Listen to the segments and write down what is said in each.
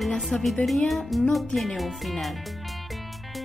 La sabiduría no tiene un final,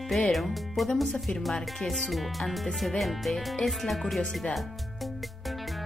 pero podemos afirmar que su antecedente es la curiosidad.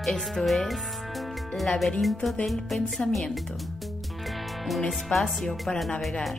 Esto es Laberinto del Pensamiento, un espacio para navegar.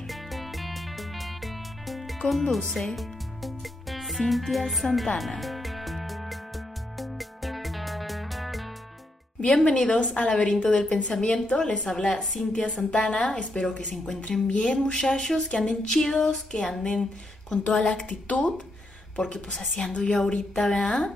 Conduce Cintia Santana. Bienvenidos al laberinto del pensamiento, les habla Cintia Santana, espero que se encuentren bien muchachos, que anden chidos, que anden con toda la actitud, porque pues así ando yo ahorita, ¿verdad?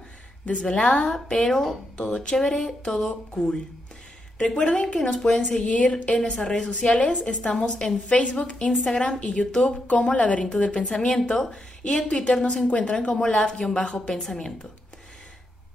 Desvelada, pero todo chévere, todo cool. Recuerden que nos pueden seguir en nuestras redes sociales, estamos en Facebook, Instagram y YouTube como Laberinto del Pensamiento y en Twitter nos encuentran como Lab-Pensamiento.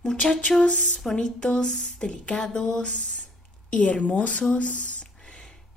Muchachos bonitos, delicados y hermosos,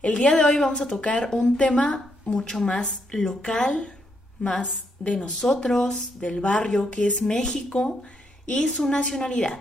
el día de hoy vamos a tocar un tema mucho más local, más de nosotros, del barrio que es México y su nacionalidad.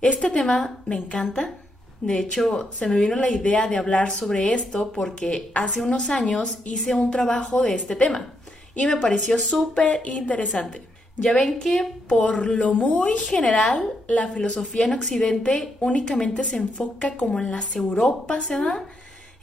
Este tema me encanta, de hecho se me vino la idea de hablar sobre esto porque hace unos años hice un trabajo de este tema y me pareció súper interesante. Ya ven que por lo muy general la filosofía en Occidente únicamente se enfoca como en las Europas, ¿verdad?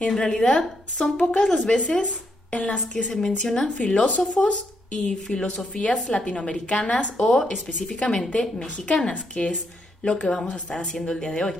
En realidad son pocas las veces en las que se mencionan filósofos y filosofías latinoamericanas o específicamente mexicanas, que es lo que vamos a estar haciendo el día de hoy.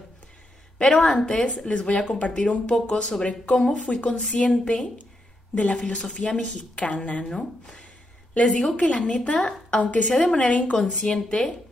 Pero antes les voy a compartir un poco sobre cómo fui consciente de la filosofía mexicana, ¿no? Les digo que la neta, aunque sea de manera inconsciente,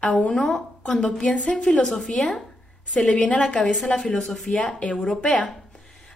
a uno cuando piensa en filosofía, se le viene a la cabeza la filosofía europea.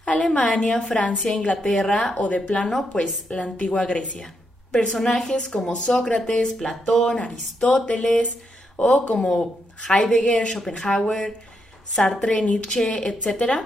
Alemania, Francia, Inglaterra o de plano, pues la antigua Grecia. Personajes como Sócrates, Platón, Aristóteles o como Heidegger, Schopenhauer, Sartre, Nietzsche, etc.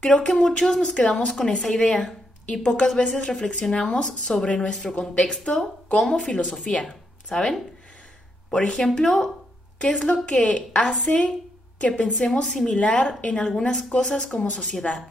Creo que muchos nos quedamos con esa idea, y pocas veces reflexionamos sobre nuestro contexto como filosofía, ¿saben? Por ejemplo, ¿qué es lo que hace que pensemos similar en algunas cosas como sociedad?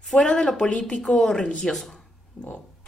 Fuera de lo político o religioso,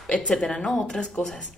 etcétera, ¿no? Otras cosas.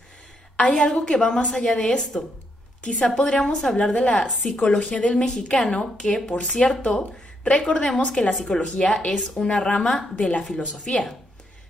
Hay algo que va más allá de esto. Quizá podríamos hablar de la psicología del mexicano, que, por cierto, recordemos que la psicología es una rama de la filosofía.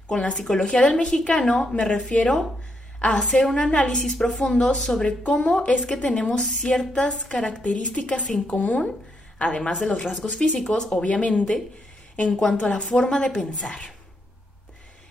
Con la psicología del mexicano me refiero a hacer un análisis profundo sobre cómo es que tenemos ciertas características en común, además de los rasgos físicos, obviamente, en cuanto a la forma de pensar.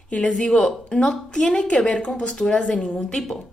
Y les digo, no tiene que ver con posturas de ningún tipo,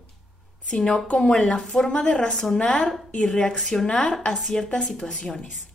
sino como en la forma de razonar y reaccionar a ciertas situaciones.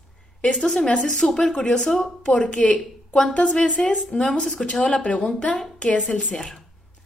Esto se me hace súper curioso porque ¿Cuántas veces no hemos escuchado la pregunta ¿qué es el ser?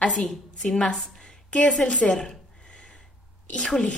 Así, sin más. ¿Qué es el ser? Híjole,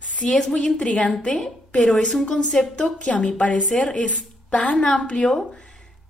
sí es muy intrigante, pero es un concepto que a mi parecer es tan amplio,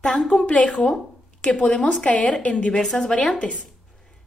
tan complejo, que podemos caer en diversas variantes.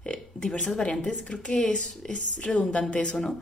Eh, diversas variantes, creo que es, es redundante eso, ¿no?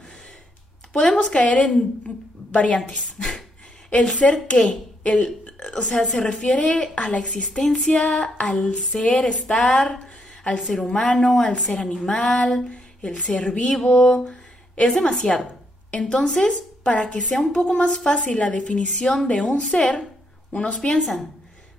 Podemos caer en variantes. El ser qué, el o sea, se refiere a la existencia, al ser, estar, al ser humano, al ser animal, el ser vivo. Es demasiado. Entonces, para que sea un poco más fácil la definición de un ser, unos piensan,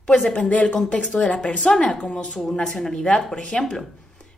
pues depende del contexto de la persona, como su nacionalidad, por ejemplo.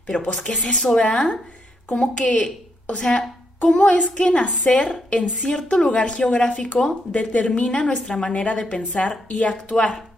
Pero pues, ¿qué es eso, verdad? Como que, o sea, ¿Cómo es que nacer en cierto lugar geográfico determina nuestra manera de pensar y actuar?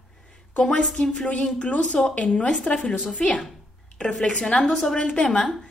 ¿Cómo es que influye incluso en nuestra filosofía? Reflexionando sobre el tema,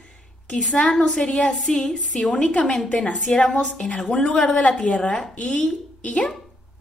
quizá no sería así si únicamente naciéramos en algún lugar de la Tierra y, y ya,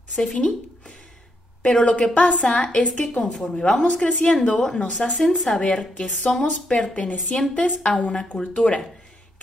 se finí. Pero lo que pasa es que conforme vamos creciendo nos hacen saber que somos pertenecientes a una cultura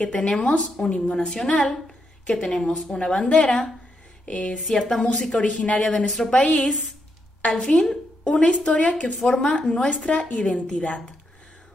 que tenemos un himno nacional, que tenemos una bandera, eh, cierta música originaria de nuestro país, al fin una historia que forma nuestra identidad.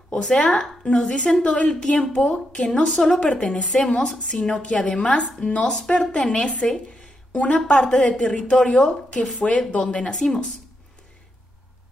O sea, nos dicen todo el tiempo que no solo pertenecemos, sino que además nos pertenece una parte del territorio que fue donde nacimos.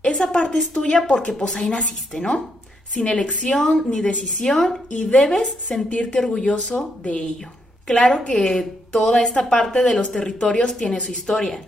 esa parte es tuya porque pues ahí naciste, ¿no? Sin elección ni decisión y debes sentirte orgulloso de ello. Claro que toda esta parte de los territorios tiene su historia.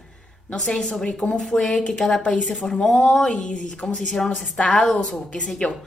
No sé, sobre cómo fue que cada país se formó y cómo se hicieron los estados o qué sé yo.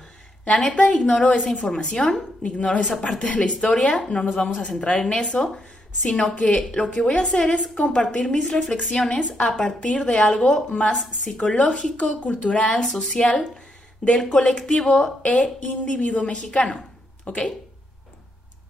La neta ignoro esa información, ignoro esa parte de la historia, no nos vamos a centrar en eso, sino que lo que voy a hacer es compartir mis reflexiones a partir de algo más psicológico, cultural, social, del colectivo e individuo mexicano. ¿Ok?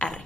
Arre.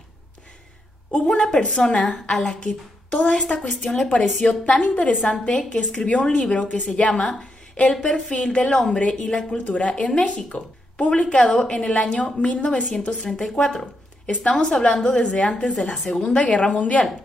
Hubo una persona a la que toda esta cuestión le pareció tan interesante que escribió un libro que se llama El perfil del hombre y la cultura en México, publicado en el año 1934. Estamos hablando desde antes de la Segunda Guerra Mundial.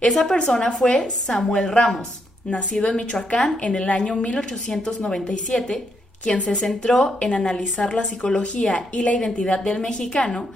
Esa persona fue Samuel Ramos, nacido en Michoacán en el año 1897, quien se centró en analizar la psicología y la identidad del mexicano,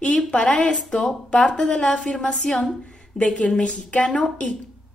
y para esto parte de la afirmación de que el mexicano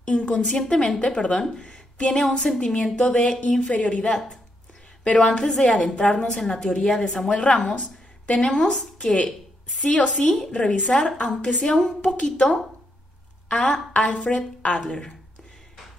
inconscientemente, perdón, tiene un sentimiento de inferioridad. Pero antes de adentrarnos en la teoría de Samuel Ramos, tenemos que sí o sí revisar, aunque sea un poquito, a Alfred Adler,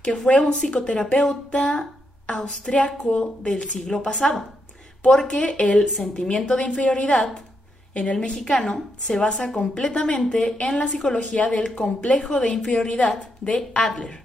que fue un psicoterapeuta austriaco del siglo pasado, porque el sentimiento de inferioridad en el mexicano se basa completamente en la psicología del complejo de inferioridad de Adler.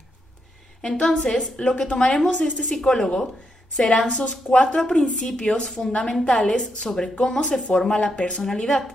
Entonces, lo que tomaremos de este psicólogo serán sus cuatro principios fundamentales sobre cómo se forma la personalidad.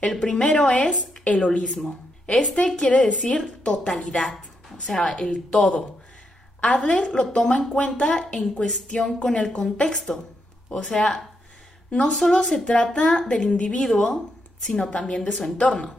El primero es el holismo. Este quiere decir totalidad, o sea, el todo. Adler lo toma en cuenta en cuestión con el contexto, o sea, no solo se trata del individuo, sino también de su entorno.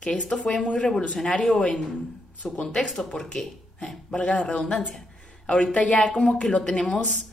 Que esto fue muy revolucionario en su contexto, porque, eh, valga la redundancia, ahorita ya como que lo tenemos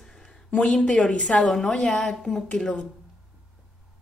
muy interiorizado, ¿no? Ya como que lo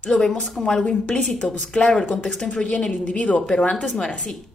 lo vemos como algo implícito, pues claro, el contexto influye en el individuo, pero antes no era así.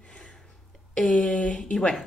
Eh, y bueno,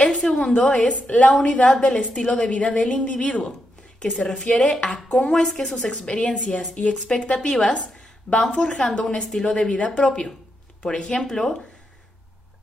el segundo es la unidad del estilo de vida del individuo, que se refiere a cómo es que sus experiencias y expectativas van forjando un estilo de vida propio. Por ejemplo,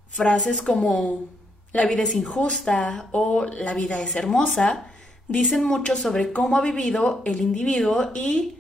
frases como la vida es injusta o la vida es hermosa dicen mucho sobre cómo ha vivido el individuo y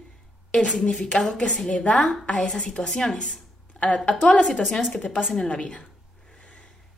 el significado que se le da a esas situaciones, a, todas las situaciones que te pasen en la vida.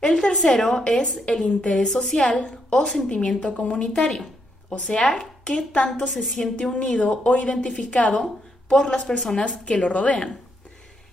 El tercero es el interés social o sentimiento comunitario, o sea, qué tanto se siente unido o identificado por las personas que lo rodean.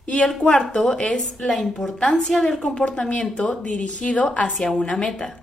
Y el cuarto es la importancia del comportamiento dirigido hacia una meta.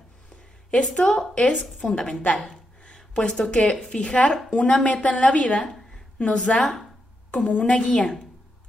Esto es fundamental, puesto que fijar una meta en la vida nos da como una guía,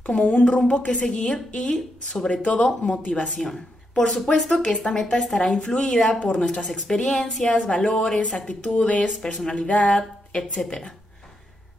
como un rumbo que seguir y sobre todo motivación. Por supuesto que esta meta estará influida por nuestras experiencias, valores, actitudes, personalidad, etc.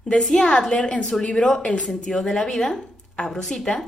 Decía Adler en su libro El sentido de la vida, abro cita,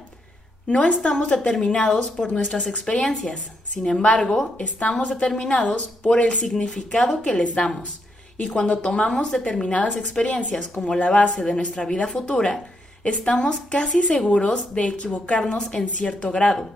no estamos determinados por nuestras experiencias, sin embargo, estamos determinados por el significado que les damos. Y cuando tomamos determinadas experiencias como la base de nuestra vida futura, estamos casi seguros de equivocarnos en cierto grado.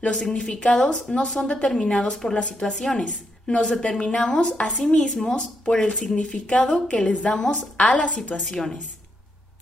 Los significados no son determinados por las situaciones, nos determinamos a sí mismos por el significado que les damos a las situaciones.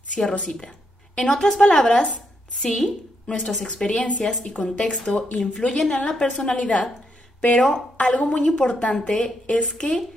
Cierro cita. En otras palabras, sí, nuestras experiencias y contexto influyen en la personalidad, pero algo muy importante es que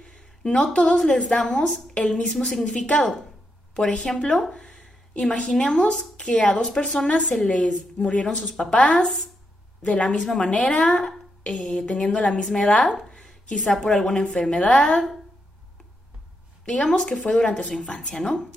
no todos les damos el mismo significado. Por ejemplo, Imaginemos que a dos personas se les murieron sus papás de la misma manera, eh, teniendo la misma edad, quizá por alguna enfermedad. Digamos que fue durante su infancia, ¿no?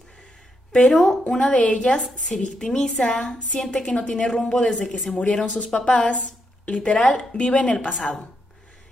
Pero una de ellas se victimiza, siente que no tiene rumbo desde que se murieron sus papás, literal, vive en el pasado.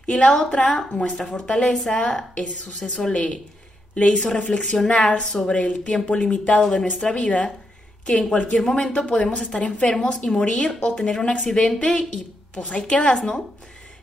Y la otra muestra fortaleza, ese suceso le, le hizo reflexionar sobre el tiempo limitado de nuestra vida, que en cualquier momento podemos estar enfermos y morir o tener un accidente y pues ahí quedas, ¿no?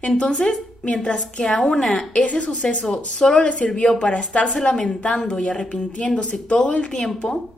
Entonces, mientras que a una ese suceso solo le sirvió para estarse lamentando y arrepintiéndose todo el tiempo,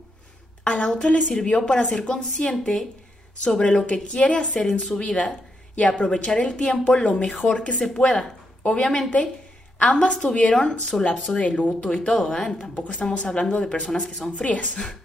a la otra le sirvió para ser consciente sobre lo que quiere hacer en su vida y aprovechar el tiempo lo mejor que se pueda. Obviamente, ambas tuvieron su lapso de luto y todo, ¿eh? tampoco estamos hablando de personas que son frías.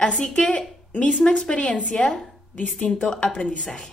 Así que, misma experiencia, distinto aprendizaje.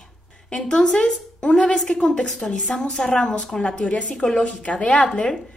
Entonces, una vez que contextualizamos a Ramos con la teoría psicológica de Adler,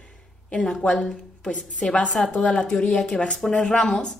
en la cual pues se basa toda la teoría que va a exponer Ramos,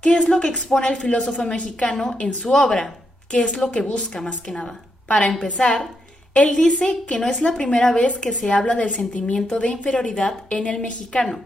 ¿qué es lo que expone el filósofo mexicano en su obra? ¿Qué es lo que busca más que nada? Para empezar, él dice que no es la primera vez que se habla del sentimiento de inferioridad en el mexicano,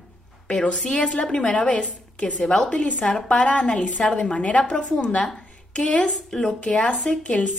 pero sí es la primera vez que se va a utilizar para analizar de manera profunda qué es lo que hace que el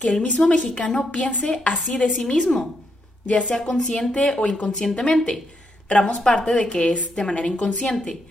que el mismo mexicano piense así de sí mismo, ya sea consciente o inconscientemente. Tramos parte de que es de manera inconsciente.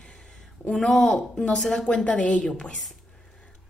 Uno no se da cuenta de ello, pues.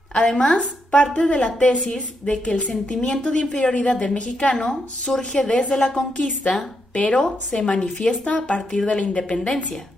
Además, parte de la tesis de que el sentimiento de inferioridad del mexicano surge desde la conquista, pero se manifiesta a partir de la independencia,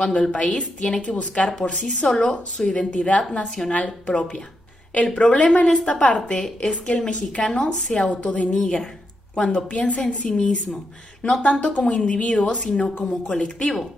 cuando el país tiene que buscar por sí solo su identidad nacional propia. El problema en esta parte es que el mexicano se autodenigra cuando piensa en sí mismo, no tanto como individuo, sino como colectivo,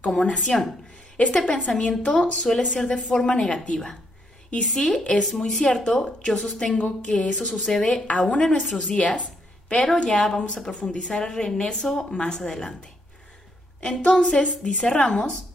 como nación. Este pensamiento suele ser de forma negativa. Y sí, es muy cierto, yo sostengo que eso sucede aún en nuestros días, pero ya vamos a profundizar en eso más adelante. Entonces, dice Ramos,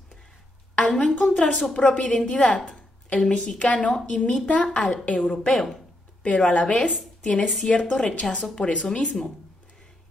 al no encontrar su propia identidad, el mexicano imita al europeo, pero a la vez tiene cierto rechazo por eso mismo.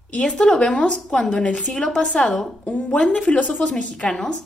Y esto lo vemos cuando en el siglo pasado un buen de filósofos mexicanos,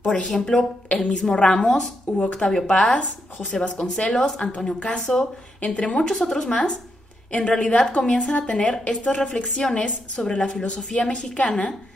por ejemplo, el mismo Ramos, Hugo Octavio Paz, José Vasconcelos, Antonio Caso, entre muchos otros más, en realidad comienzan a tener estas reflexiones sobre la filosofía mexicana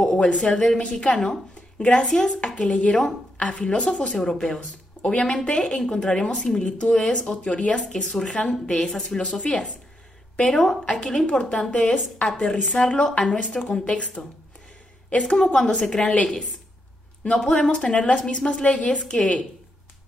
o, el ser del mexicano gracias a que leyeron a filósofos europeos. Obviamente encontraremos similitudes o teorías que surjan de esas filosofías, pero aquí lo importante es aterrizarlo a nuestro contexto. Es como cuando se crean leyes. No podemos tener las mismas leyes que,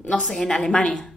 no sé, en Alemania,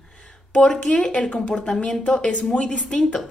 porque el comportamiento es muy distinto.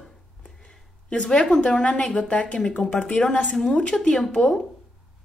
Les voy a contar una anécdota que me compartieron hace mucho tiempo,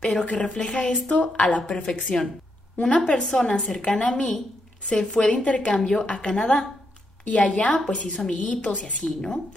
pero que refleja esto a la perfección. Una persona cercana a mí se fue de intercambio a Canadá y allá pues hizo amiguitos y así, ¿no?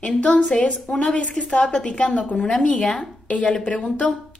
Entonces, una vez que estaba platicando con una amiga, ella le preguntó,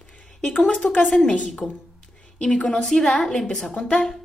¿y cómo es tu casa en México? Y mi conocida le empezó a contar.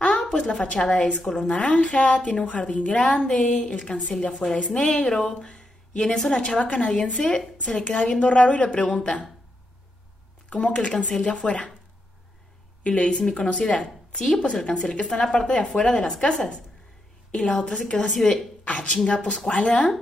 Ah, pues la fachada es color naranja, tiene un jardín grande, el cancel de afuera es negro. Y en eso la chava canadiense se le queda viendo raro y le pregunta, ¿cómo que el cancel de afuera? Y le dice mi conocida, Sí, pues el cancel que está en la parte de afuera de las casas. Y la otra se quedó así de, ah, chinga, pues cuál, ah?".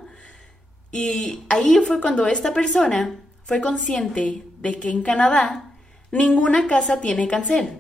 Y ahí fue cuando esta persona fue consciente de que en Canadá ninguna casa tiene cancel.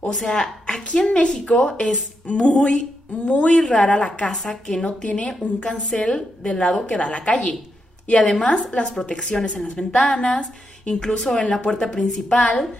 O sea, aquí en México es muy, muy rara la casa que no tiene un cancel del lado que da a la calle. Y además las protecciones en las ventanas, incluso en la puerta principal,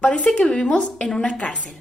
Parece que vivimos en una cárcel.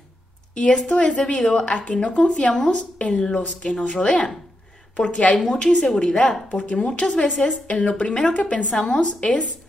Y esto es debido a que no confiamos en los que nos rodean, porque hay mucha inseguridad, porque muchas veces en lo primero que pensamos es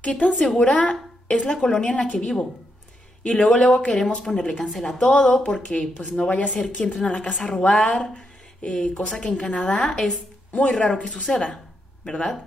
qué tan segura es la colonia en la que vivo. Y luego luego queremos ponerle cancel a todo porque pues no vaya a ser que entren a la casa a robar, eh, cosa que en Canadá es muy raro que suceda, ¿verdad?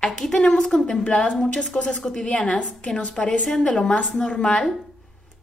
Aquí tenemos contempladas muchas cosas cotidianas que nos parecen de lo más normal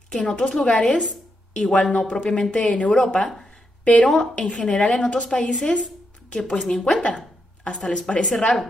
que en otros lugares, igual no propiamente en Europa, pero en general en otros países que pues ni en cuenta, hasta les parece raro.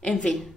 En fin,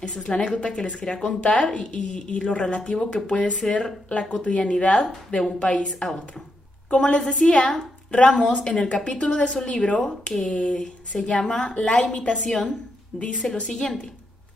esa es la anécdota que les quería contar y, lo relativo que puede ser la cotidianidad de un país a otro. Como les decía, Ramos en el capítulo de su libro que se llama La imitación dice lo siguiente,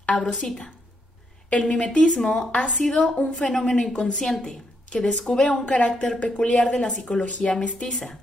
abro cita. El mimetismo ha sido un fenómeno inconsciente que descubre un carácter peculiar de la psicología mestiza.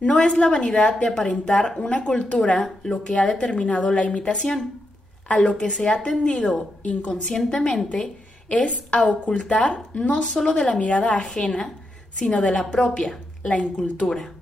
No es la vanidad de aparentar una cultura lo que ha determinado la imitación. a lo que se ha tendido inconscientemente es a ocultar no solo de la mirada ajena, sino de la propia, la incultura.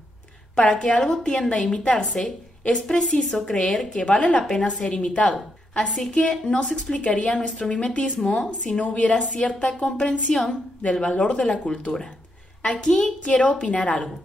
Para que algo tienda a imitarse, es preciso creer que vale la pena ser imitado. Así que no se explicaría nuestro mimetismo si no hubiera cierta comprensión del valor de la cultura. Aquí quiero opinar algo.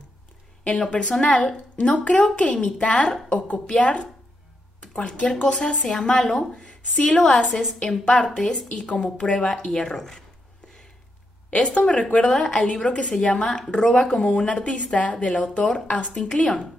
En lo personal, no creo que imitar o copiar cualquier cosa sea malo si lo haces en partes y como prueba y error. Esto me recuerda al libro que se llama Roba como un artista del autor Austin Kleon.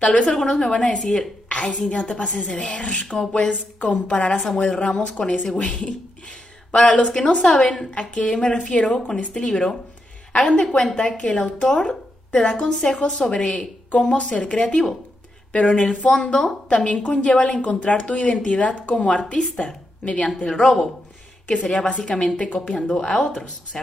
Tal vez algunos me van a decir, ay Cintia, no te pases de ver, ¿cómo puedes comparar a Samuel Ramos con ese güey? Para los que no saben a qué me refiero con este libro, hagan de cuenta que el autor te da consejos sobre cómo ser creativo, pero en el fondo también conlleva el encontrar tu identidad como artista mediante el robo que sería básicamente copiando a otros. O sea,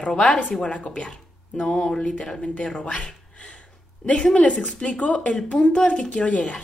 robar es igual a copiar, no literalmente robar. Déjenme les explico el punto al que quiero llegar.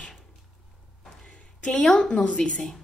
Cleon nos dice,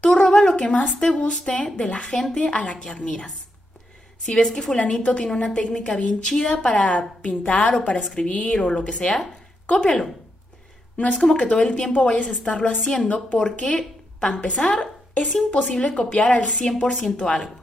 tú roba lo que más te guste de la gente a la que admiras. Si ves que fulanito tiene una técnica bien chida para pintar o para escribir o lo que sea, cópialo. No es como que todo el tiempo vayas a estarlo haciendo porque, para empezar, es imposible copiar al 100% algo.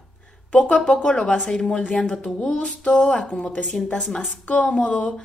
Poco a poco lo vas a ir moldeando a tu gusto, a cómo te sientas más cómodo.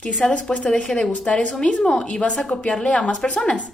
Quizá después te deje de gustar eso mismo y vas a copiarle a más personas.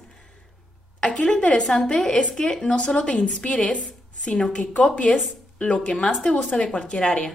Aquí lo interesante es que no solo te inspires, sino que copies lo que más te gusta de cualquier área.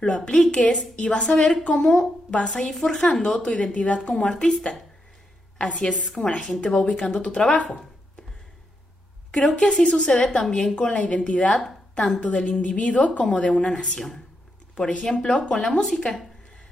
Lo apliques y vas a ver cómo vas a ir forjando tu identidad como artista. Así es como la gente va ubicando tu trabajo. Creo que así sucede también con la identidad tanto del individuo como de una nación. Por ejemplo, con la música.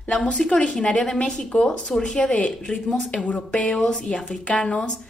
La música originaria de México surge de ritmos europeos y africanos.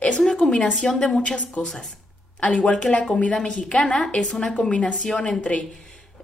Es una combinación de muchas cosas. Al igual que la comida mexicana, es una combinación entre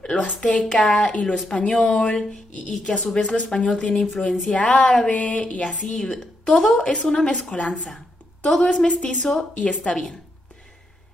lo azteca y lo español, y, que a su vez lo español tiene influencia árabe, y así. Todo es una mezcolanza. Todo es mestizo y está bien.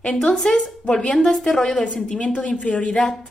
Entonces, volviendo a este rollo del sentimiento de inferioridad,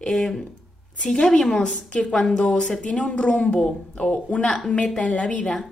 eh, si ya vimos que cuando se tiene un rumbo o una meta en la vida,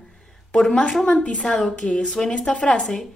por más romantizado que suene esta frase,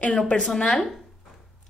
en lo personal,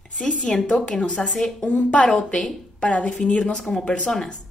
sí siento que nos hace un parote para definirnos como personas.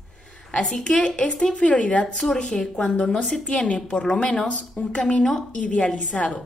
Así que esta inferioridad surge cuando no se tiene, por lo menos, un camino idealizado.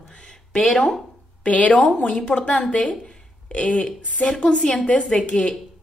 Pero, pero, muy importante, eh, ser conscientes de que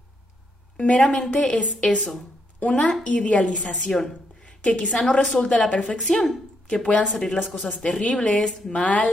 meramente es eso, una idealización, que quizá no resulta la perfección, que puedan salir las cosas terribles, mal,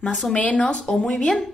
más o menos o muy bien.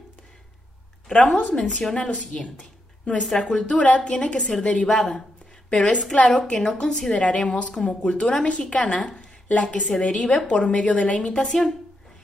Ramos menciona lo siguiente, nuestra cultura tiene que ser derivada, pero es claro que no consideraremos como cultura mexicana la que se derive por medio de la imitación.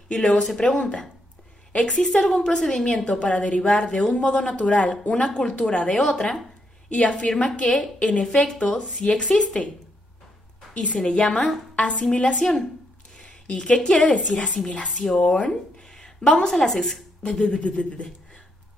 Y luego se pregunta, ¿Existe algún procedimiento para derivar de un modo natural una cultura de otra? Y afirma que, en efecto, sí existe. Y se le llama asimilación. ¿Y qué quiere decir asimilación? Vamos a la,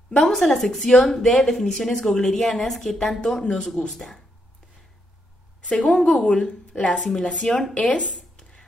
Vamos a la sección de definiciones googlerianas que tanto nos gusta. Según Google, la asimilación es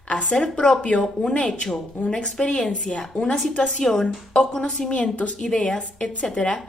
hacer propio un hecho, una experiencia, una situación o conocimientos, ideas, etc.,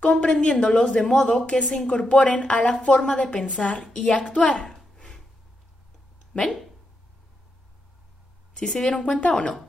comprendiéndolos de modo que se incorporen a la forma de pensar y actuar. ¿Ven? ¿Sí se dieron cuenta o no?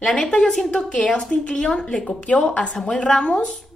La neta yo siento que Austin Kleon le copió a Samuel Ramos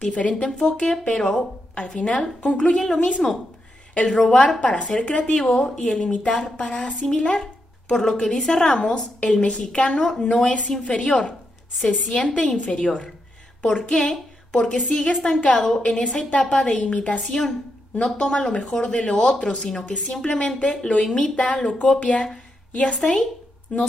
diferente enfoque, pero al final concluyen lo mismo el robar para ser creativo y el imitar para asimilar. Por lo que dice Ramos, el mexicano no es inferior, se siente inferior. ¿Por qué? Porque sigue estancado en esa etapa de imitación. No toma lo mejor de lo otro, sino que simplemente lo imita, lo copia y hasta ahí no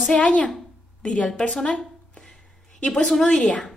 se halla, diría el personal. Y pues uno diría,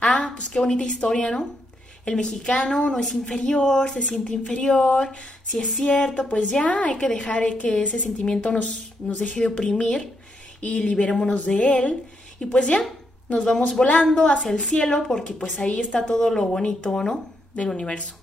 ah, pues qué bonita historia, ¿no? El mexicano no es inferior, se siente inferior, si es cierto, pues ya hay que dejar que ese sentimiento nos, nos deje de oprimir y liberémonos de él y pues ya, nos vamos volando hacia el cielo porque pues ahí está todo lo bonito, ¿no? Del universo.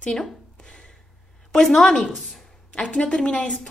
¿Sí, no? Pues no, amigos, aquí no termina esto,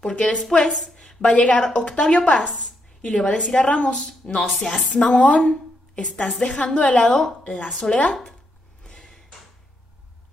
porque después va a llegar Octavio Paz y le va a decir a Ramos, no seas mamón, estás dejando de lado la soledad.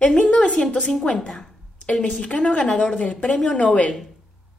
En 1950, el mexicano ganador del Premio Nobel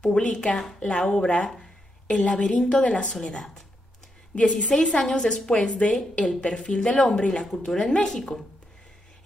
publica la obra El laberinto de la soledad. 16 años después de El perfil del hombre y la cultura en México.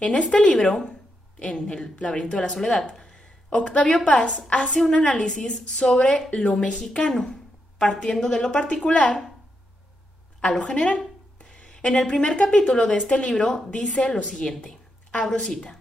En este libro, en El laberinto de la soledad, Octavio Paz hace un análisis sobre lo mexicano, partiendo de lo particular a lo general. En el primer capítulo de este libro dice lo siguiente, abro cita.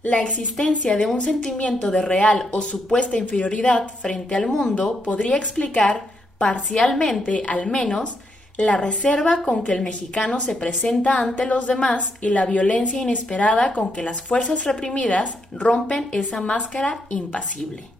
La existencia de un sentimiento de real o supuesta inferioridad frente al mundo podría explicar, parcialmente al menos, la reserva con que el mexicano se presenta ante los demás y la violencia inesperada con que las fuerzas reprimidas rompen esa máscara impasible.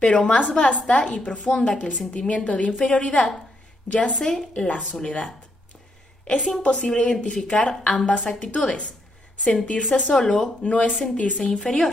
Pero más vasta y profunda que el sentimiento de inferioridad yace la soledad. Es imposible identificar ambas actitudes. Sentirse solo no es sentirse inferior,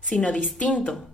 sino distinto.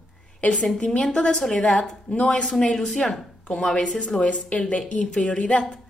El sentimiento de soledad no es una ilusión, como a veces lo es el de inferioridad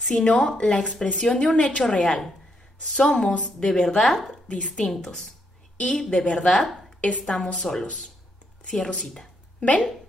sino la expresión de un hecho real. Somos de verdad distintos y de verdad estamos solos. Cierro cita. ¿Ven?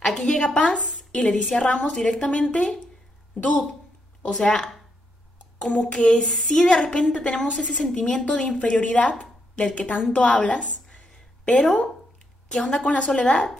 Aquí llega Paz y le dice a Ramos directamente, dude, o sea, como que sí de repente tenemos ese sentimiento de inferioridad del que tanto hablas, pero ¿qué onda con la soledad?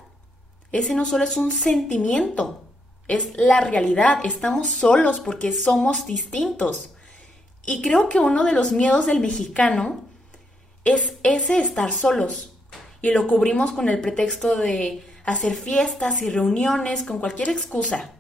Ese no solo es un sentimiento, es la realidad, estamos solos porque somos distintos. Y creo que uno de los miedos del mexicano es ese estar solos. Y lo cubrimos con el pretexto de hacer fiestas y reuniones con cualquier excusa.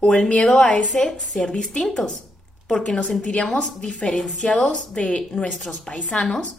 O el miedo a ese ser distintos, porque nos sentiríamos diferenciados de nuestros paisanos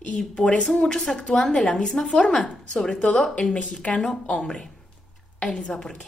y por eso muchos actúan de la misma forma, sobre todo el mexicano hombre. Ahí les va por qué.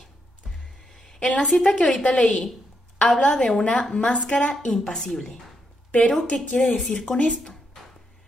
En la cita que ahorita leí, habla de una máscara impasible. Pero, ¿qué quiere decir con esto?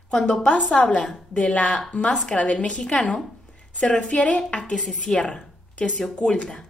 Cuando Paz habla de la máscara del mexicano, se refiere a que se cierra, que se oculta.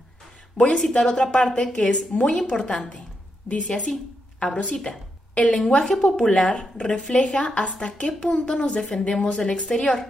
Voy a citar otra parte que es muy importante. Dice así, abro cita. El lenguaje popular refleja hasta qué punto nos defendemos del exterior.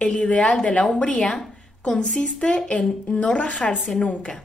El ideal de la hombría consiste en no rajarse nunca,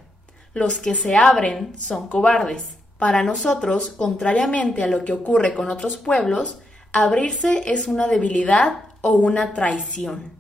los que se abren son cobardes. Para nosotros, contrariamente a lo que ocurre con otros pueblos, abrirse es una debilidad o una traición.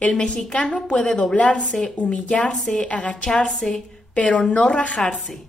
El mexicano puede doblarse, humillarse, agacharse, pero no rajarse.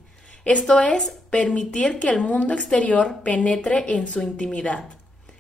Esto es permitir que el mundo exterior penetre en su intimidad.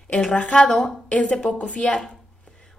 El rajado es de poco fiar.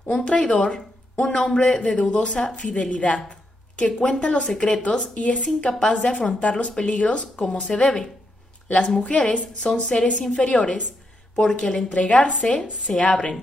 Un traidor, un hombre de dudosa fidelidad que cuenta los secretos y es incapaz de afrontar los peligros como se debe. Las mujeres son seres inferiores porque al entregarse se abren.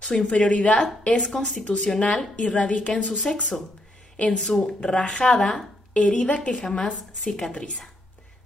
Su inferioridad es constitucional y radica en su sexo, en su rajada, herida que jamás cicatriza.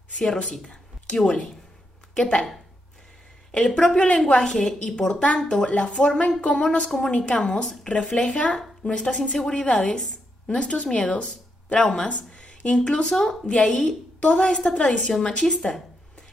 Cierro cita. ¿Qué ¿Qué tal? El propio lenguaje y por tanto la forma en cómo nos comunicamos refleja nuestras inseguridades, nuestros miedos, traumas, incluso de ahí toda esta tradición machista,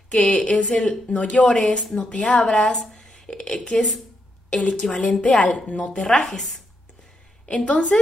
que es el no llores, no te abras, eh, que es el equivalente al no te rajes. Entonces,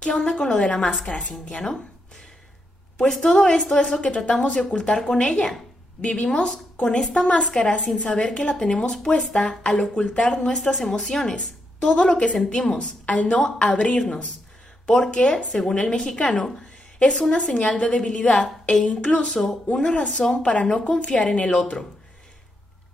¿qué onda con lo de la máscara, Cintia, no? Pues todo esto es lo que tratamos de ocultar con ella. Vivimos con esta máscara sin saber que la tenemos puesta al ocultar nuestras emociones, todo lo que sentimos, al no abrirnos porque, según el mexicano, es una señal de debilidad e incluso una razón para no confiar en el otro.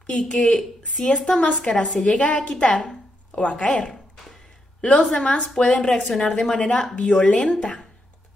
Y que si esta máscara se llega a quitar o a caer, los demás pueden reaccionar de manera violenta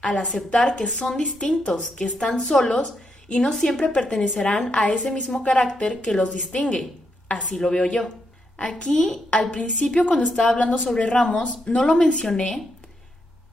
al aceptar que son distintos, que están solos y no siempre pertenecerán a ese mismo carácter que los distingue. Así lo veo yo. Aquí, al principio, cuando estaba hablando sobre Ramos, no lo mencioné,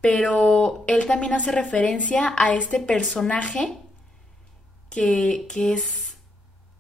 pero él también hace referencia a este personaje que, es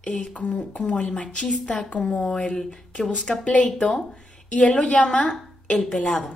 eh, como, como el machista, como el que busca pleito, y él lo llama el pelado.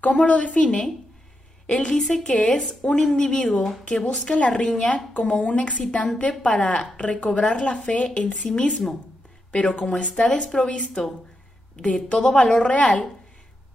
¿Cómo lo define? Él dice que es un individuo que busca la riña como un excitante para recobrar la fe en sí mismo, pero como está desprovisto de todo valor real,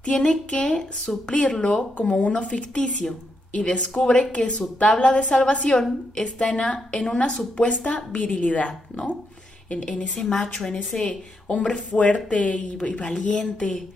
tiene que suplirlo como uno ficticio y descubre que su tabla de salvación está en, una, supuesta virilidad, ¿no? En, ese macho, en ese hombre fuerte y, valiente.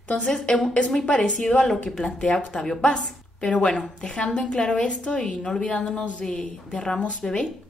Entonces es muy parecido a lo que plantea Octavio Paz. Pero bueno, dejando en claro esto y no olvidándonos de, Ramos Bebé.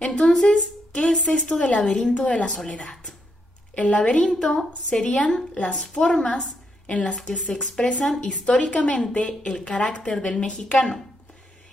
Entonces, ¿qué es esto del laberinto de la soledad? El laberinto serían las formas en las que se expresan históricamente el carácter del mexicano,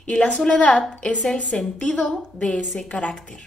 y la soledad es el sentido de ese carácter.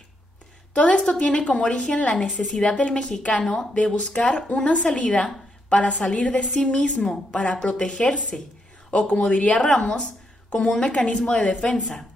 Todo esto tiene como origen la necesidad del mexicano de buscar una salida para salir de sí mismo, para protegerse, o como diría Ramos, como un mecanismo de defensa.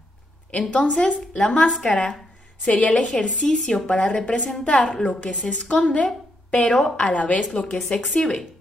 Entonces, la máscara sería el ejercicio para representar lo que se esconde, pero a la vez lo que se exhibe.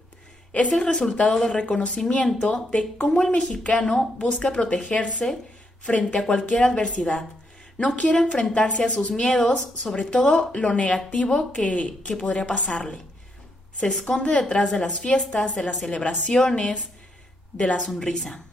Es el resultado del reconocimiento de cómo el mexicano busca protegerse frente a cualquier adversidad. No quiere enfrentarse a sus miedos, sobre todo lo negativo que, que podría pasarle. Se esconde detrás de las fiestas, de las celebraciones, de la sonrisa.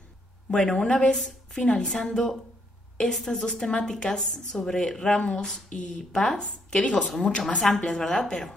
Bueno, una vez finalizando estas dos temáticas sobre Ramos y Paz, que digo, son mucho más amplias, ¿verdad? Pero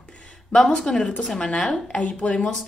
vamos con el reto semanal, ahí podemos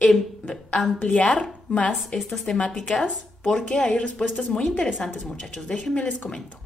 em, ampliar más estas temáticas porque hay respuestas muy interesantes, muchachos. Déjenme les comento.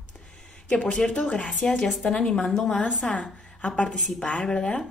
Que por cierto, gracias, ya están animando más a, participar, ¿verdad?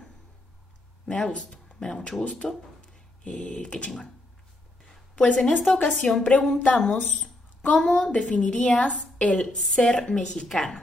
Me da gusto, me da mucho gusto. Eh, qué chingón. Pues en esta ocasión preguntamos, ¿cómo definirías el ser mexicano?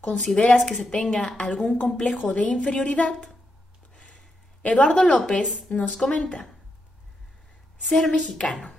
¿Consideras que se tenga algún complejo de inferioridad? Eduardo López nos comenta, ser mexicano,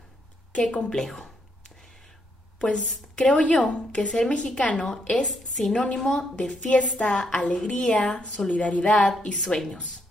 qué complejo. Pues creo yo que ser mexicano es sinónimo de fiesta, alegría, solidaridad y sueños,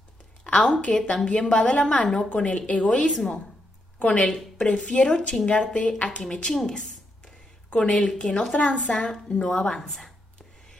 aunque también va de la mano con el egoísmo, con el prefiero chingarte a que me chingues, con el que no tranza, no avanza.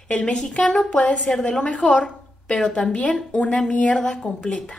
El mexicano puede ser de lo mejor, pero también una mierda completa.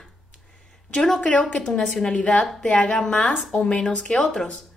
Yo no creo que tu nacionalidad te haga más o menos que otros.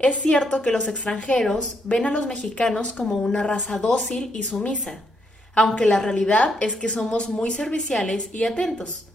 Es cierto que los extranjeros ven a los mexicanos como una raza dócil y sumisa, aunque la realidad es que somos muy serviciales y atentos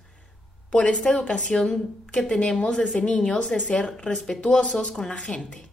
por esta educación que tenemos desde niños de ser respetuosos con la gente.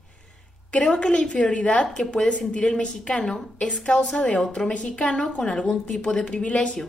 Creo que la inferioridad que puede sentir el mexicano es causa de otro mexicano con algún tipo de privilegio.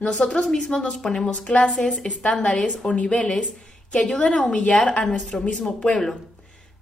Nosotros mismos nos ponemos clases, estándares o niveles que ayudan a humillar a nuestro mismo pueblo.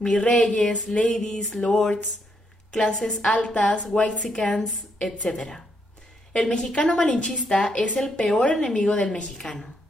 Mis reyes, ladies, lords, clases altas, whitexicans, etc. El mexicano malinchista es el peor enemigo del mexicano.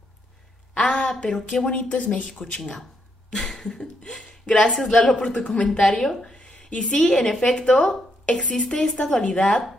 Ah, pero qué bonito es México, chingado. Gracias, Lalo, por tu comentario. Y sí, en efecto, existe esta dualidad.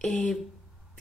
Eh,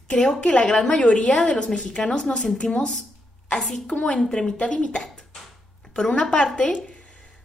creo que la gran mayoría de los mexicanos nos sentimos así como entre mitad y mitad. Por una parte,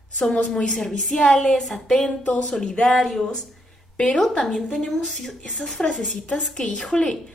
somos muy serviciales, atentos, solidarios, pero también tenemos esas frasecitas que, híjole,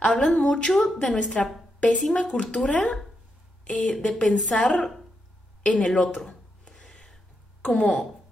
hablan mucho de nuestra pésima cultura eh, de pensar en el otro, como,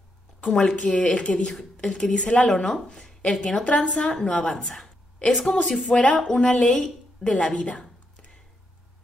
como el, que, el, que dijo, el que dice Lalo, ¿no? El que no tranza, no avanza. Es como si fuera una ley de la vida.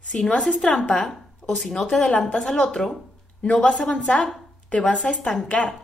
Si no haces trampa o si no te adelantas al otro, no vas a avanzar, te vas a estancar.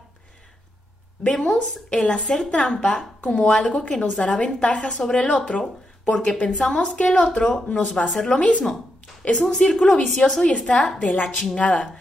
Vemos el hacer trampa como algo que nos dará ventaja sobre el otro porque pensamos que el otro nos va a hacer lo mismo. Es un círculo vicioso y está de la chingada.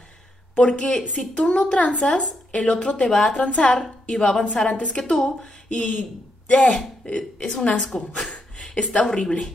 Porque si tú no transas, el otro te va a transar y va a avanzar antes que tú y eh, es un asco. está horrible.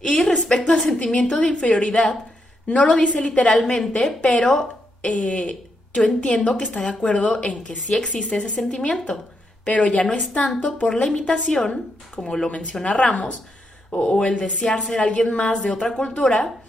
Y respecto al sentimiento de inferioridad, no lo dice literalmente, pero eh, yo entiendo que está de acuerdo en que sí existe ese sentimiento, pero ya no es tanto por la imitación, como lo menciona Ramos, o, el desear ser alguien más de otra cultura,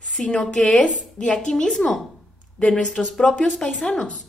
sino que es de aquí mismo, de nuestros propios paisanos,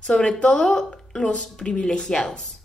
sobre todo los privilegiados,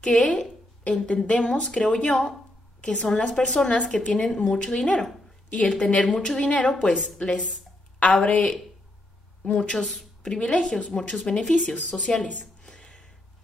que entendemos, creo yo, que son las personas que tienen mucho dinero. Y el tener mucho dinero, pues les abre muchos privilegios, muchos beneficios sociales.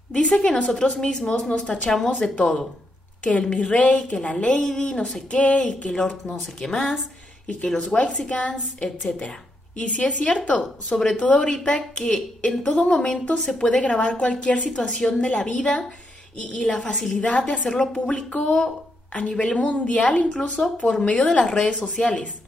Dice que nosotros mismos nos tachamos de todo, que el mi rey, que la lady, no sé qué, y que el lord no sé qué más, y que los Wexicans, etc. Y sí es cierto, sobre todo ahorita que en todo momento se puede grabar cualquier situación de la vida y, la facilidad de hacerlo público a nivel mundial incluso por medio de las redes sociales.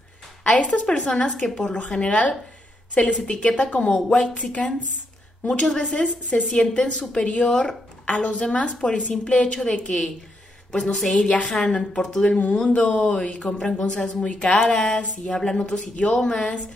A estas personas que por lo general se les etiqueta como Whitexicans, muchas veces se sienten superior a los demás por el simple hecho de que, pues no sé, viajan por todo el mundo y compran cosas muy caras y hablan otros idiomas.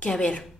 Que a ver,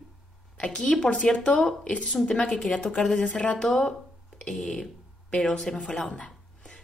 aquí, por cierto, este es un tema que quería tocar desde hace rato, eh, pero se me fue la onda.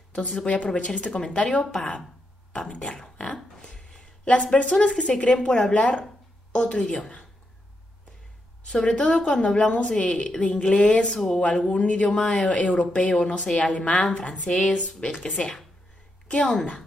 Entonces voy a aprovechar este comentario para meterlo. ¿ah? Las personas que se creen por hablar otro idioma sobre todo cuando hablamos de, inglés o algún idioma e, europeo, no sé, alemán, francés, el que sea. ¿Qué onda?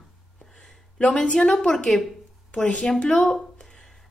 Lo menciono porque, por ejemplo,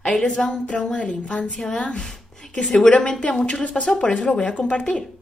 ahí les va un trauma de la infancia, ¿verdad? Que seguramente a muchos les pasó, por eso lo voy a compartir.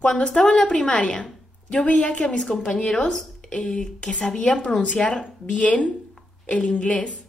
Cuando estaba en la primaria, yo veía que a mis compañeros eh, que sabían pronunciar bien el inglés,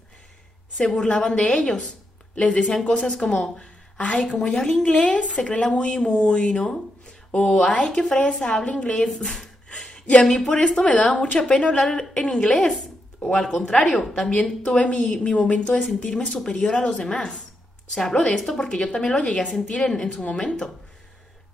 se burlaban de ellos. Les decían cosas como, ay, como ya habla inglés, se cree la muy, muy, ¿no? O, ay, qué fresa, habla inglés. y a mí por esto me daba mucha pena hablar en inglés. O al contrario, también tuve mi, momento de sentirme superior a los demás. O sea, hablo de esto porque yo también lo llegué a sentir en, en su momento.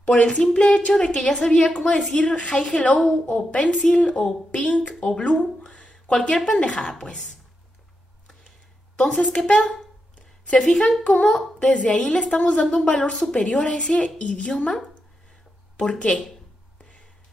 Por el simple hecho de que ya sabía cómo decir hi, hello, o pencil, o pink, o blue. Cualquier pendejada, pues. Entonces, ¿qué pedo? ¿Se fijan cómo desde ahí le estamos dando un valor superior a ese idioma? ¿Por qué?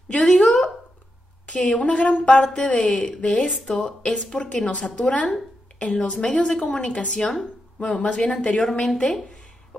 Yo digo que una gran parte de, esto es porque nos saturan en los medios de comunicación, bueno, más bien anteriormente,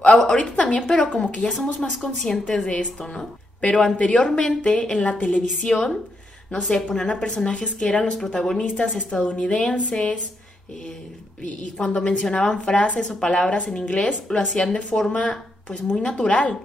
ahorita también, pero como que ya somos más conscientes de esto, ¿no? Pero anteriormente en la televisión, no sé, ponían a personajes que eran los protagonistas estadounidenses, eh, y, cuando mencionaban frases o palabras en inglés, lo hacían de forma pues muy natural.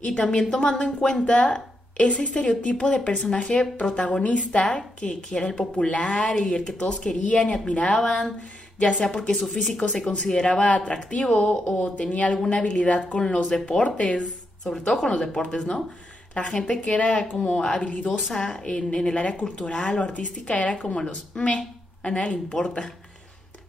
Y también tomando en cuenta ese estereotipo de personaje protagonista que, que, era el popular y el que todos querían y admiraban, ya sea porque su físico se consideraba atractivo o tenía alguna habilidad con los deportes, sobre todo con los deportes, ¿no? La gente que era como habilidosa en, en el área cultural o artística era como los me, a nadie le importa.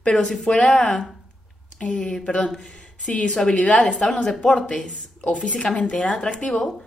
Pero si fuera, eh, perdón, si su habilidad estaba en los deportes o físicamente era atractivo,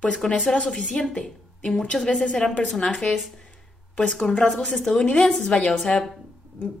pues con eso era suficiente. Y muchas veces eran personajes, pues con rasgos estadounidenses, vaya, o sea,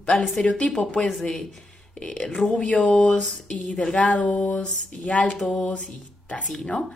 al estereotipo, pues, de eh, rubios y delgados y altos y así, ¿no?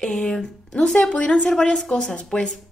Eh, no sé, pudieran ser varias cosas, pues,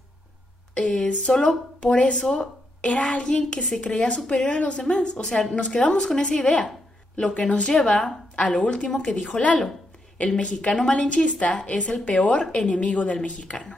solo por eso era alguien que se creía superior a los demás. O sea, nos quedamos con esa idea. Lo que nos lleva a lo último que dijo Lalo. El mexicano malinchista es el peor enemigo del mexicano.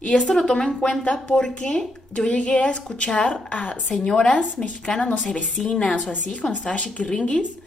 Y esto lo tomo en cuenta porque yo llegué a escuchar a señoras mexicanas, no sé, vecinas o así, cuando estaba chiquiringuis,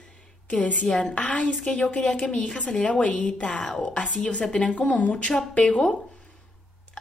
que decían, ay, es que yo quería que mi hija saliera güeyita, o así, o sea, tenían como mucho apego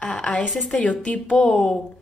a ese estereotipo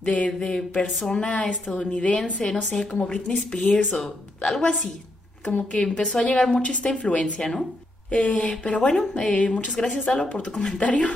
de, persona estadounidense, no sé, como Britney Spears o algo así. Como que empezó a llegar mucho esta influencia, ¿no? Eh, pero bueno, eh, muchas gracias, Dalo, por tu comentario.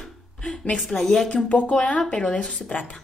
Me explayé aquí un poco, ¿eh? pero de eso se trata.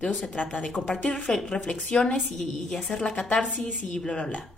De eso se trata, de compartir reflexiones y, y hacer la catarsis y bla, bla, bla.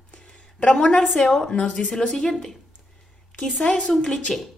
Ramón Arceo nos dice lo siguiente. Quizá es un cliché,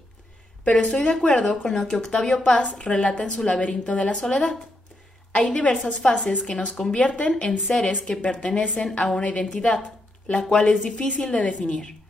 pero estoy de acuerdo con lo que Octavio Paz relata en su laberinto de la soledad. Hay diversas fases que nos convierten en seres que pertenecen a una identidad, la cual es difícil de definir,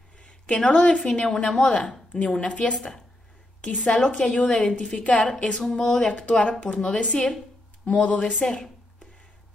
que no lo define una moda ni una fiesta. Quizá lo que ayuda a identificar es un modo de actuar, por no decir modo de ser.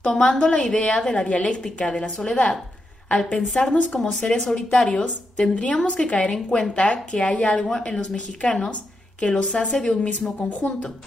Tomando la idea de la dialéctica de la soledad, al pensarnos como seres solitarios, tendríamos que caer en cuenta que hay algo en los mexicanos que los hace de un mismo conjunto.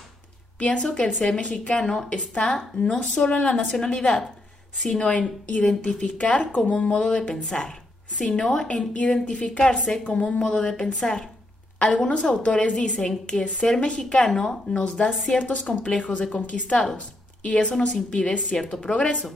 Pienso que el ser mexicano está no solo en la nacionalidad, sino en identificar como un modo de pensar, sino en identificarse como un modo de pensar. Algunos autores dicen que ser mexicano nos da ciertos complejos de conquistados, y eso nos impide cierto progreso.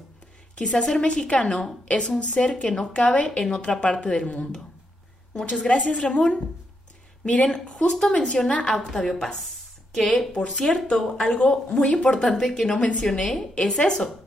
Quizás ser mexicano es un ser que no cabe en otra parte del mundo. Muchas gracias, Ramón. Miren, justo menciona a Octavio Paz, que, por cierto, algo muy importante que no mencioné es eso.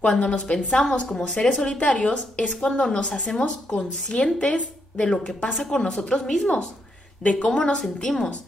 Cuando nos pensamos como seres solitarios es cuando nos hacemos conscientes de lo que pasa con nosotros mismos, de cómo nos sentimos.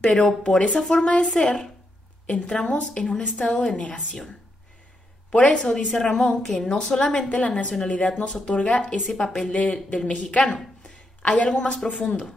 Pero por esa forma de ser, entramos en un estado de negación. Por eso dice Ramón que no solamente la nacionalidad nos otorga ese papel del mexicano, hay algo más profundo.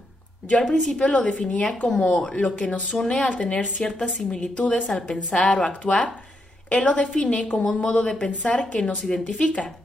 Yo al principio lo definía como lo que nos une al tener ciertas similitudes al pensar o actuar, él lo define como un modo de pensar que nos identifica.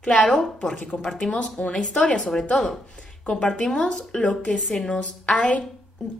Claro, porque compartimos una historia sobre todo. Compartimos lo que se nos ha,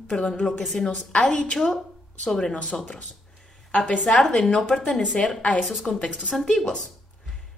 perdón, lo que se nos ha dicho sobre nosotros a pesar de no pertenecer a esos contextos antiguos.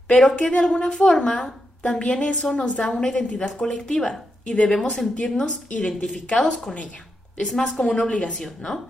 Pero que de alguna forma también eso nos da una identidad colectiva y debemos sentirnos identificados con ella. Es más como una obligación, ¿no?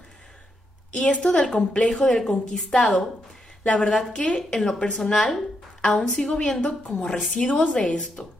Y esto del complejo del conquistado, la verdad que en lo personal aún sigo viendo como residuos de esto,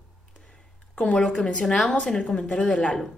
como lo que mencionábamos en el comentario de Lalo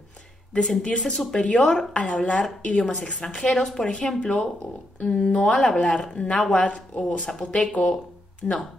de sentirse superior al hablar idiomas extranjeros, por ejemplo, no al hablar náhuatl o zapoteco, no.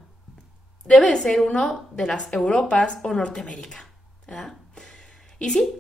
Debe de ser uno de las Europas o Norteamérica. Y sí,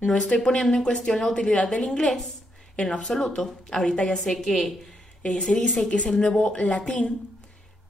no estoy poniendo en cuestión la utilidad del inglés, en lo absoluto. Ahorita ya sé que eh, se dice que es el nuevo latín,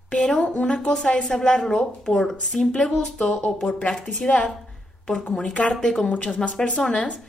pero una cosa es hablarlo por simple gusto o por practicidad, por comunicarte con muchas más personas,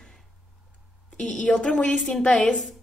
y, otra muy distinta es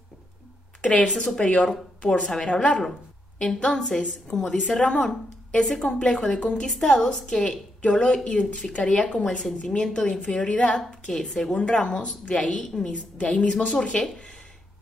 creerse superior por saber hablarlo. Entonces, como dice Ramón, ese complejo de conquistados que yo lo identificaría como el sentimiento de inferioridad, que según Ramos, de ahí, de ahí mismo surge,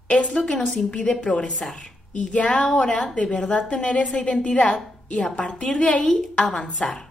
es lo que nos impide progresar. Y ya ahora de verdad tener esa identidad y a partir de ahí avanzar.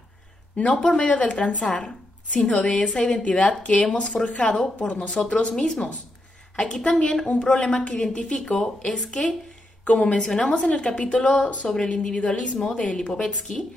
No por medio del transar, sino de esa identidad que hemos forjado por nosotros mismos. Aquí también un problema que identifico es que, como mencionamos en el capítulo sobre el individualismo de Lipovetsky,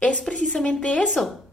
es precisamente eso.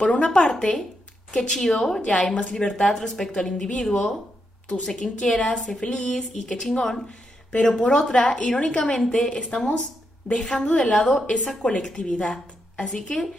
Por una parte, qué chido, ya hay más libertad respecto al individuo, tú sé quien quieras, sé feliz y qué chingón, pero por otra, irónicamente, estamos dejando de lado esa colectividad. Así que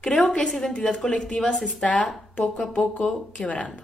creo que esa identidad colectiva se está poco a poco quebrando.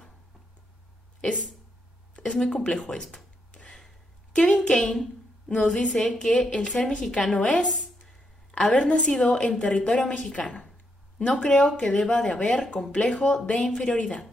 Es es muy complejo esto. Kevin Kane nos dice que el ser mexicano es haber nacido en territorio mexicano. No creo que deba de haber complejo de inferioridad.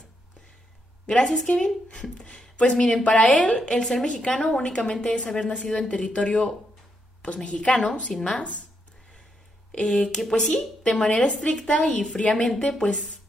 Gracias, Kevin. Pues miren, para él el ser mexicano únicamente es haber nacido en territorio pues mexicano, sin más. Eh, que pues sí, de manera estricta y fríamente, pues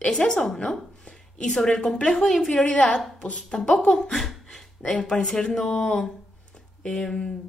es eso, ¿no? Y sobre el complejo de inferioridad, pues tampoco. Al parecer no, em,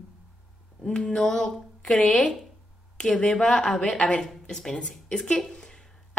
no cree que deba haber... A ver, espérense. Es que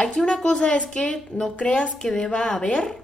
aquí una cosa es que no creas que deba haber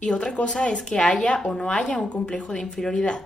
y otra cosa es que haya o no haya un complejo de inferioridad.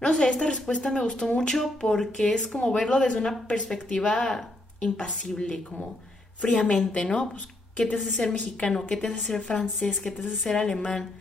No sé, esta respuesta me gustó mucho porque es como verlo desde una perspectiva impasible, como fríamente, ¿no? Pues ¿Qué te hace ser mexicano? ¿Qué te hace ser francés? ¿Qué te hace ser alemán?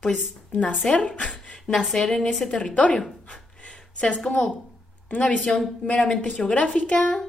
Pues nacer, nacer en ese territorio. O sea, es como una visión meramente geográfica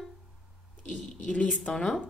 y, listo, ¿no?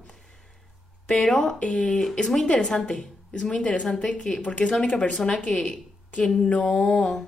Pero eh, es muy interesante, es muy interesante que, porque es la única persona que, que no,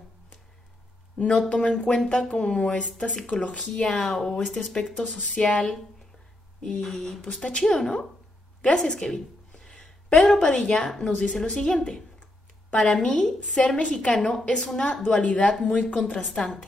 no toma en cuenta como esta psicología o este aspecto social y pues está chido, ¿no? Gracias, Kevin. Pedro Padilla nos dice lo siguiente. Para mí, ser mexicano es una dualidad muy contrastante.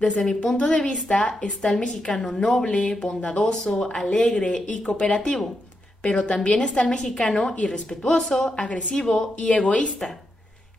Desde mi punto de vista está el mexicano noble, bondadoso, alegre y cooperativo, pero también está el mexicano irrespetuoso, agresivo y egoísta.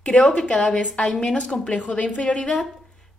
Creo que cada vez hay menos complejo de inferioridad,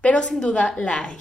pero sin duda la hay.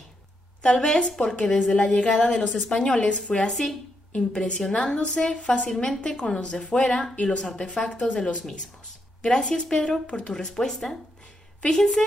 Tal vez porque desde la llegada de los españoles fue así, impresionándose fácilmente con los de fuera y los artefactos de los mismos. Gracias Pedro por tu respuesta. Fíjense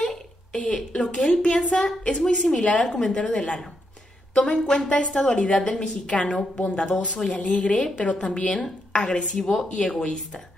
eh, lo que él piensa es muy similar al comentario de Lalo. Toma en cuenta esta dualidad del mexicano bondadoso y alegre, pero también agresivo y egoísta.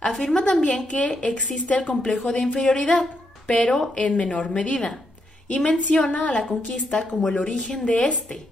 Afirma también que existe el complejo de inferioridad, pero en menor medida, y menciona a la conquista como el origen de este,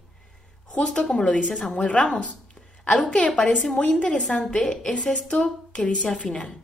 justo como lo dice Samuel Ramos. Algo que me parece muy interesante es esto que dice al final,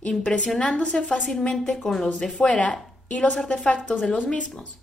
impresionándose fácilmente con los de fuera y los artefactos de los mismos.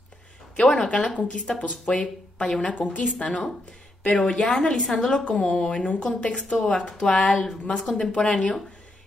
Que bueno, acá en la conquista pues fue una conquista, ¿no? Pero ya analizándolo como en un contexto actual, más contemporáneo,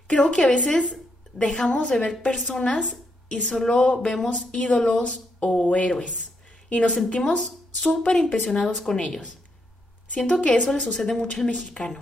creo que a veces dejamos de ver personas y solo vemos ídolos o héroes y nos sentimos súper impresionados con ellos. Siento que eso le sucede mucho al mexicano,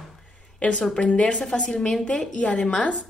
el sorprenderse fácilmente y además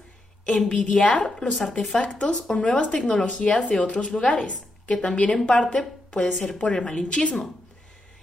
envidiar los artefactos o nuevas tecnologías de otros lugares, que también en parte puede ser por el malinchismo.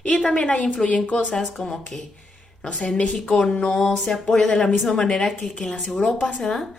Y también ahí influyen cosas como que, no sé, en México no se apoya de la misma manera que, en las Europas, ¿verdad?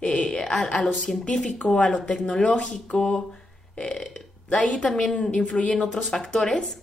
Eh, a, lo científico, a lo tecnológico. Eh, ahí también influyen otros factores,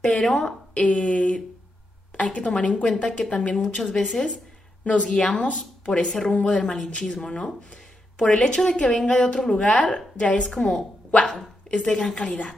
pero eh, hay que tomar en cuenta que también muchas veces nos guiamos por ese rumbo del malinchismo, ¿no? Por el hecho de que venga de otro lugar, ya es como, wow, es de gran calidad.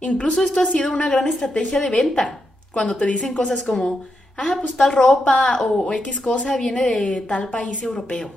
Incluso esto ha sido una gran estrategia de venta, cuando te dicen cosas como, ah, pues tal ropa o, X cosa viene de tal país europeo.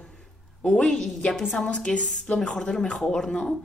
Uy, y ya pensamos que es lo mejor de lo mejor, ¿no?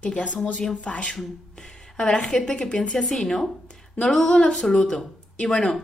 Que ya somos bien fashion. Habrá gente que piense así, ¿no? No lo dudo en absoluto. Y bueno,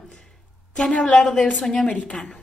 ya ni hablar del sueño americano.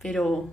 Pero...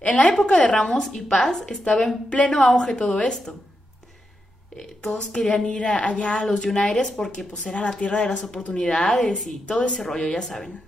En la época de Ramos y Paz estaba en pleno auge todo esto. Eh, todos querían ir allá a los United porque pues era la tierra de las oportunidades y todo ese rollo, ya saben.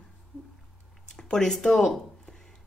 Por esto,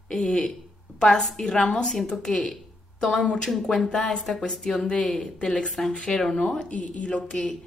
eh, Paz y Ramos siento que toman mucho en cuenta esta cuestión de, del extranjero, ¿no? y lo que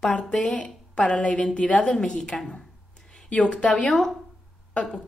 parte para la identidad del mexicano. Y Octavio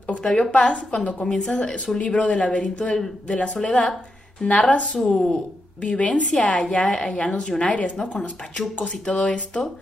Octavio Paz, cuando comienza su libro del laberinto de la soledad, narra su vivencia allá, allá en los United, ¿no? Con los pachucos y todo esto,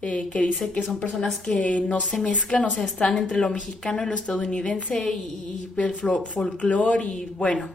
eh, que dice que son personas que no se mezclan, o sea, están entre lo mexicano y lo estadounidense y, el folclore y bueno.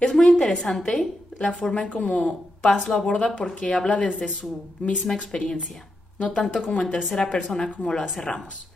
Es muy interesante la forma en cómo Paz lo aborda porque habla desde su misma experiencia, no tanto como en tercera persona como lo hace Ramos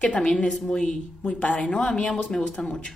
que también es muy, muy padre, ¿no? A mí ambos me gustan mucho.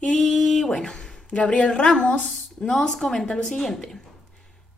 Y bueno, Gabriel Ramos nos comenta lo siguiente.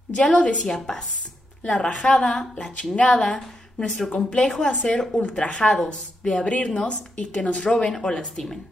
Ya lo decía Paz, la rajada, la chingada, nuestro complejo a ser ultrajados, de abrirnos y que nos roben o lastimen.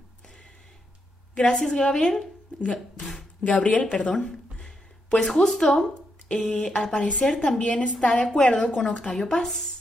Gracias, Gabriel. Gabriel, perdón. Pues justo, eh, al parecer también está de acuerdo con Octavio Paz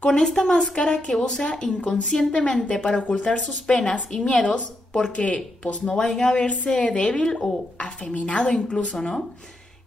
con esta máscara que usa inconscientemente para ocultar sus penas y miedos, porque pues no vaya a verse débil o afeminado incluso, ¿no?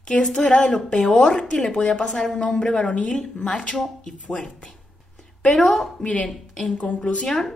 Que esto era de lo peor que le podía pasar a un hombre varonil, macho y fuerte. Pero, miren, en conclusión,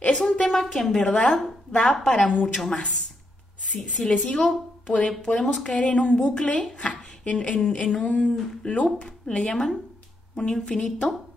es un tema que en verdad da para mucho más. Si, si le sigo, podemos caer en un bucle, en, en un loop, le llaman, un infinito,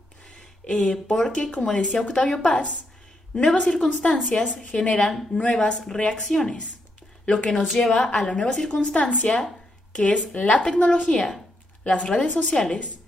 eh, porque, como decía Octavio Paz, nuevas circunstancias generan nuevas reacciones, lo que nos lleva a la nueva circunstancia que es la tecnología, las redes sociales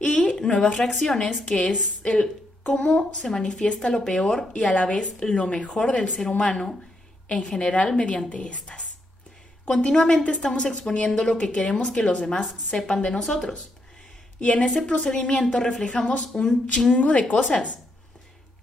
y nuevas reacciones que es el cómo se manifiesta lo peor y a la vez lo mejor del ser humano en general mediante estas. Continuamente estamos exponiendo lo que queremos que los demás sepan de nosotros y en ese procedimiento reflejamos un chingo de cosas.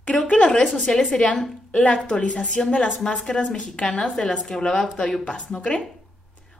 Creo que las redes sociales serían la actualización de las máscaras mexicanas de las que hablaba Octavio Paz, ¿no creen?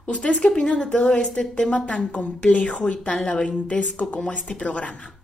¿Ustedes qué opinan de todo este tema tan complejo y tan laberintesco como este programa?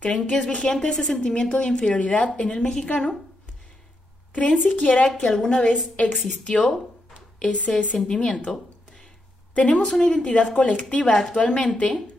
¿Creen que es vigente ese sentimiento de inferioridad en el mexicano? ¿Creen siquiera que alguna vez existió ese sentimiento? Tenemos una identidad colectiva actualmente.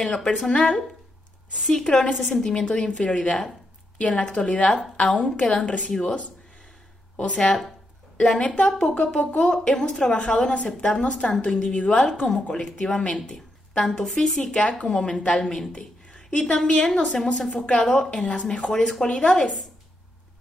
En lo personal, sí creo en ese sentimiento de inferioridad y en la actualidad aún quedan residuos. O sea, la neta, poco a poco hemos trabajado en aceptarnos tanto individual como colectivamente, tanto física como mentalmente. Y también nos hemos enfocado en las mejores cualidades,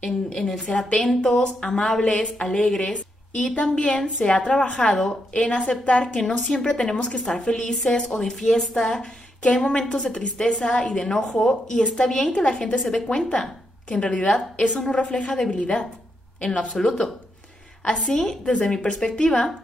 en, el ser atentos, amables, alegres. Y también se ha trabajado en aceptar que no siempre tenemos que estar felices o de fiesta, que hay momentos de tristeza y de enojo y está bien que la gente se dé cuenta que en realidad eso no refleja debilidad, en lo absoluto. Así, desde mi perspectiva,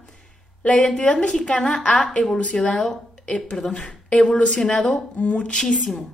la identidad mexicana ha evolucionado, eh, perdón, evolucionado muchísimo.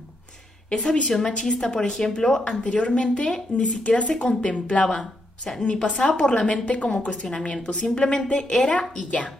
Esa visión machista, por ejemplo, anteriormente ni siquiera se contemplaba, o sea, ni pasaba por la mente como cuestionamiento, simplemente era y ya,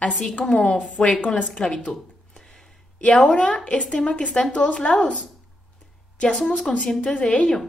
así como fue con la esclavitud. Y ahora es tema que está en todos lados. Ya somos conscientes de ello.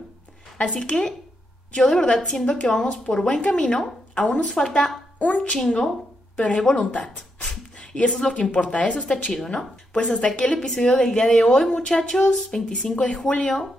Así que yo de verdad siento que vamos por buen camino. Aún nos falta un chingo, pero hay voluntad. Y eso es lo que importa, eso está chido, ¿no? Pues hasta aquí el episodio del día de hoy, muchachos, 25 de julio.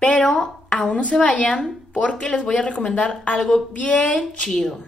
Pero aún no se vayan porque les voy a recomendar algo bien chido.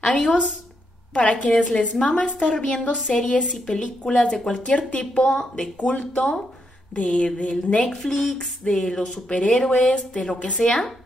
Amigos, para quienes les mama estar viendo series y películas de cualquier tipo, de culto, de, Netflix, de los superhéroes, de lo que sea,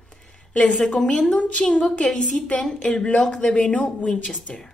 les recomiendo un chingo que visiten el blog de Benu Winchester.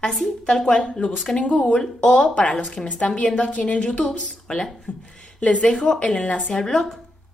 Así, tal cual, lo buscan en Google o para los que me están viendo aquí en el YouTube, hola, les dejo el enlace al blog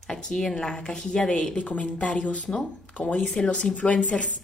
aquí en la cajilla de, de comentarios, ¿no? Como dicen los influencers.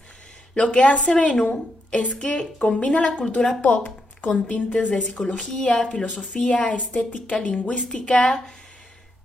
Lo que hace Benu es que combina la cultura pop con tintes de psicología, filosofía, estética, lingüística.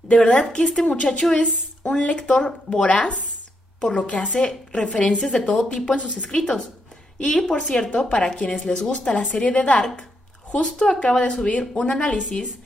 De verdad que este muchacho es un lector voraz, por lo que hace referencias de todo tipo en sus escritos. Y por cierto, para quienes les gusta la serie de Dark, justo acaba de subir un análisis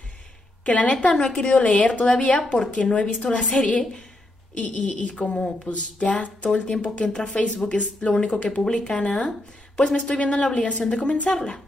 que la neta no he querido leer todavía porque no he visto la serie, y, como pues ya todo el tiempo que entra a Facebook es lo único que publica nada, pues me estoy viendo en la obligación de comenzarla.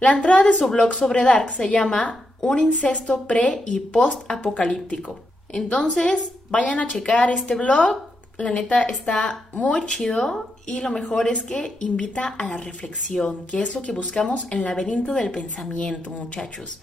La entrada de su blog sobre Dark se llama Un incesto pre y post apocalíptico. Entonces, vayan a checar este blog, la neta está muy chido y lo mejor es que invita a la reflexión, que es lo que buscamos en laberinto del pensamiento, muchachos.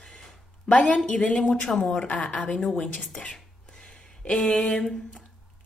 Vayan y denle mucho amor a, a Winchester. Eh,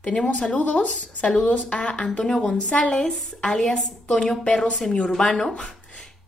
tenemos saludos, saludos a Antonio González, alias Toño Perro Semiurbano.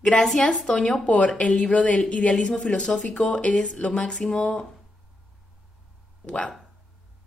Gracias, Toño, por el libro del idealismo filosófico. Eres lo máximo. Wow,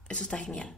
eso está genial.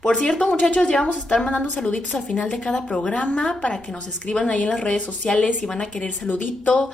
Por cierto, muchachos, ya vamos a estar mandando saluditos al final de cada programa para que nos escriban ahí en las redes sociales si van a querer saludito.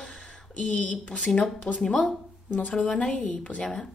Y pues si no, pues ni modo, no saludo a nadie y pues ya, ¿verdad?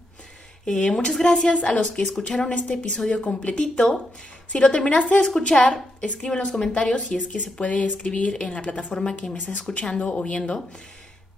Eh, muchas gracias a los que escucharon este episodio completito. Si lo terminaste de escuchar, escribe en los comentarios si es que se puede escribir en la plataforma que me estás escuchando o viendo.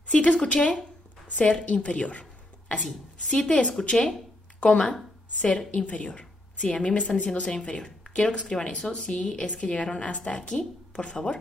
Si te escuché, ser inferior. Así, si te escuché, coma, ser inferior. Sí, a mí me están diciendo ser inferior. Quiero que escriban eso si es que llegaron hasta aquí, por favor.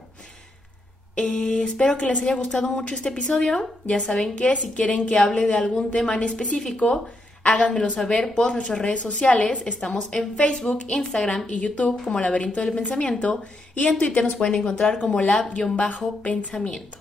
Eh, espero que les haya gustado mucho este episodio. Ya saben que si quieren que hable de algún tema en específico, Háganmelo saber por nuestras redes sociales. Estamos en Facebook, Instagram y YouTube como Laberinto del Pensamiento. Y en Twitter nos pueden encontrar como lab-pensamiento.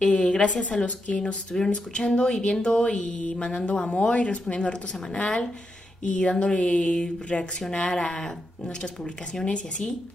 Eh, gracias a los que nos estuvieron escuchando y viendo y mandando amor y respondiendo a reto semanal y dándole reaccionar a nuestras publicaciones y así.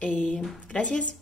Eh, gracias.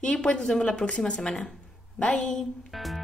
Y pues nos vemos la próxima semana. Bye.